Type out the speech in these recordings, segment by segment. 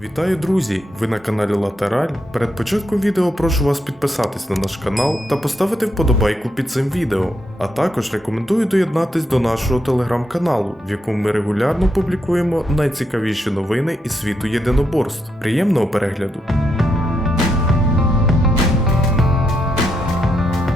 Вітаю, друзі! Ви на каналі Латераль. Перед початком відео прошу вас підписатись на наш канал та поставити вподобайку під цим відео. А також рекомендую доєднатись до нашого телеграм-каналу, в якому ми регулярно публікуємо найцікавіші новини із світу єдиноборств. Приємного перегляду!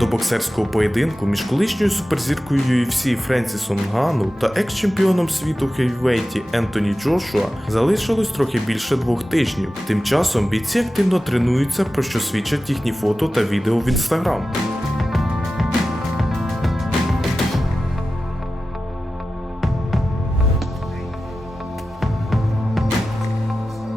До боксерського поєдинку між колишньою суперзіркою UFC Френсісом Гану та екс-чемпіоном світу хейвейті Ентоні Джошуа залишилось трохи більше двох тижнів. Тим часом бійці активно тренуються, про що свідчать їхні фото та відео в інстаграм.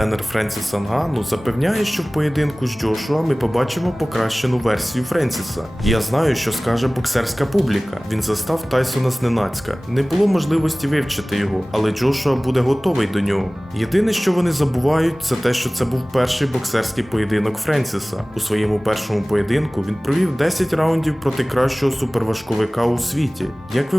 Тренер Френсіса Нгану запевняє, що в поєдинку з Джошуа ми побачимо покращену версію Френсіса. Я знаю, що скаже боксерська публіка. Він застав Тайсона зненацька. Не було можливості вивчити його, але Джошуа буде готовий до нього. Єдине, що вони забувають, це те, що це був перший боксерський поєдинок Френсіса. У своєму першому поєдинку він провів 10 раундів проти кращого суперважковика у світі. Як ви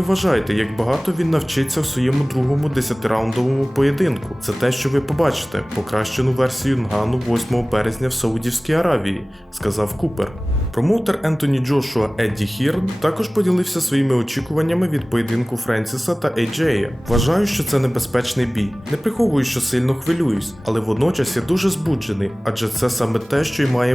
вважаєте, як багато він навчиться в своєму другому 10-раундовому поєдинку? Це те, що ви побачите, покращену версію Нгану 8 березня в Саудівській Аравії, сказав Купер. Промоутер Ентоні Джошуа Едді Хірн також поділився своїми очікуваннями від поєдинку Френсіса та Ейджея. Вважаю, що це небезпечний бій. Не приховую, що сильно хвилююсь, але водночас я дуже збуджений, адже це саме те, що й має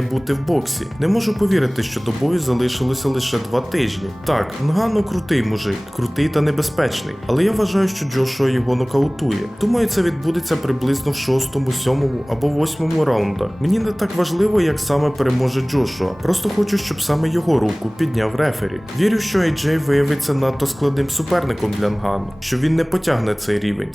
бути в боксі. Не можу повірити, що до бою залишилося лише два тижні. Так, Нгану крутий мужик, крутий та небезпечний, але я вважаю, що Джошуа його нокаутує. Думаю, це відбудеться приблизно в шостому, сьомому або восьмому раундах. Мені не так важливо, як саме переможе Джошуа. Просто хочу, щоб саме його руку підняв рефері. Вірю, що AJ виявиться надто складним суперником для Нгану, що він не потягне цей рівень,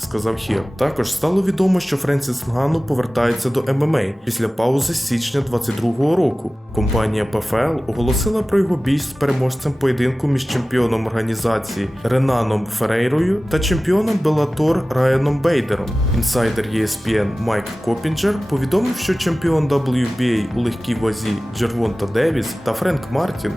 сказав Хір. Також стало відомо, що Френсіс Нгану повертається до ММА після паузи з січня 22-го року. Компанія PFL оголосила про його бій з переможцем поєдинку між чемпіоном організації Ренаном Ферейрою та чемпіоном Bellator Райаном Бейдером. Інсайдер ESPN Майк Копінджер повідомив, що чемпіон WBA у легкій вазі Джервонта Девіс та Френк Мартін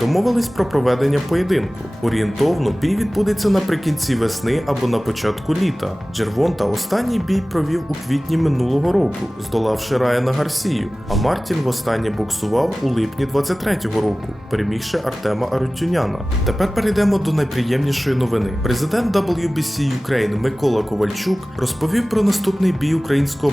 домовились про проведення поєдинку. Орієнтовно бій відбудеться наприкінці весни або на початку літа. Джервонта останній бій провів у квітні минулого року, здолавши Райана Гарсію, а Мартін востаннє боксував у липні 23-го року, перемігши Артема Арутюняна. Тепер перейдемо до найприємнішої новини. Президент WBC Ukraine Микола Ковальчук розповів про наступний бій українського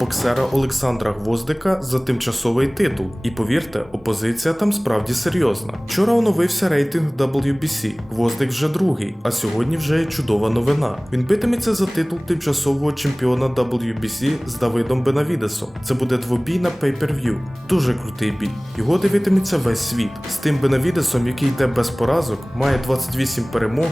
боксера Олександра Гвоздика за тимчасовий титул. І повірте, опозиція там справді серйозна. Вчора оновився рейтинг WBC. Гвоздик вже другий, а сьогодні вже є чудова новина. Він битиметься за титул тимчасового чемпіона WBC з Давидом Бенавідесом. Це буде двобій на pay-per-view. Дуже крутий бій. Його дивитиметься весь світ. З тим Бенавідесом, який йде без поразок, має 28 перемог.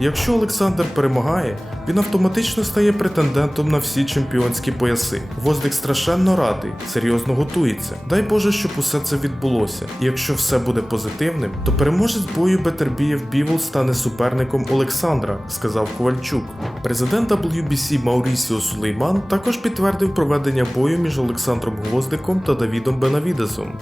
Якщо Олександр перемагає, він автоматично стає претендентом на всі чемпіонські пояси. Гвоздик страшенно радий, серйозно готується. Дай Боже, щоб усе це відбулося. І якщо все буде позитивним, то переможець бою Бетербієв Бівол стане суперником Олександра, сказав Ковальчук. Президент WBC Маурісіо Сулейман також підтвердив проведення бою між Олександром Гвоздиком та Давідом Бенавідесом.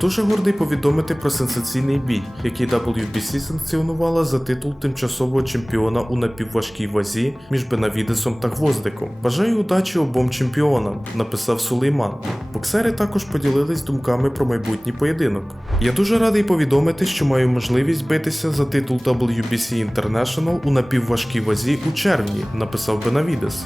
Дуже гордий повідомити про сенсаційний бій, який WBC санкціонувала за титул тимчасового чемпіона у напівважкій вазі між Бенавідесом та Гвоздиком. Бажаю удачі обом чемпіонам, написав Сулейман. Боксери також поділились думками про майбутній поєдинок. Я дуже радий повідомити, що маю можливість битися за титул WBC International у напівважкій вазі у червні, написав Бенавідес.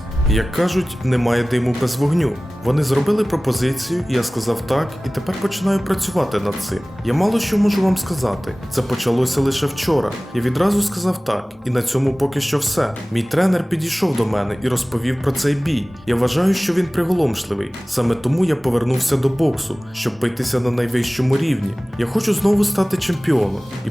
Як кажуть, немає диму без вогню. Вони зробили пропозицію, я сказав так, і тепер починаю працювати над цим. Я мало що можу вам сказати. Це почалося лише вчора. Я відразу сказав так, і на цьому поки що все. Мій тренер підійшов до мене і розповів про цей бій. Я вважаю, що він приголомшливий. Саме тому я повернувся до боксу, щоб битися на найвищому рівні. Я хочу знову стати чемпіоном чемпіону і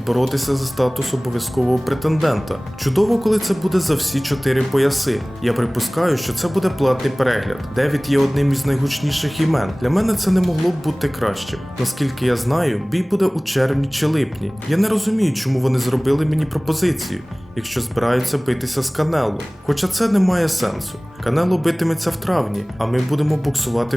боротися за статус обов'язкового претендента. Чудово, коли це буде за всі чотири пояси. Я припускаю, що це буде платний перегляд. Девід є одним із найгучніших імен. Для мене це не могло б бути кращим. Наскільки я знаю, бій буде у червні чи липні. Я не розумію, чому вони зробили мені пропозицію, якщо збираються битися з Канело. Хоча це не має сенсу. Канело битиметься в травні, а ми будемо боксувати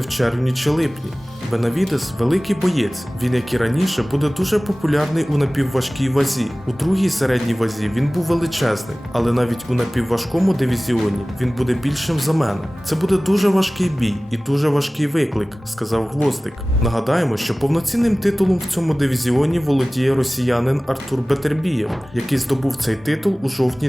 в червні чи липні. Бенавідес великий боєць. Він, як і раніше, буде дуже популярний у напівважкій вазі. У другій середній вазі він був величезний, але навіть у напівважкому дивізіоні він буде більшим за мене. Це буде дуже важкий бій і дуже важкий виклик, сказав Гвоздик. Нагадаємо, що повноцінним титулом в цьому дивізіоні володіє росіянин Артур Бетербієв, який здобув цей титул у жовтні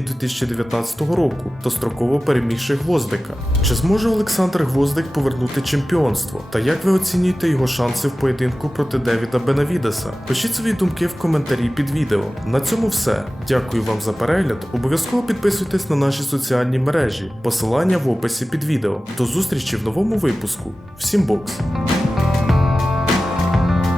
2019 року, достроково перемігши Гвоздика. Чи зможе Олександр Гвоздик повернути чемпіонство? Та як ви оцінюєте його шанси в поєдинку проти Девіда Бенавідеса? Пишіть свої думки в коментарі під відео. На цьому все. Дякую вам за перегляд. Обов'язково підписуйтесь на наші соціальні мережі. Посилання в описі під відео. До зустрічі в новому випуску. Всім бокс!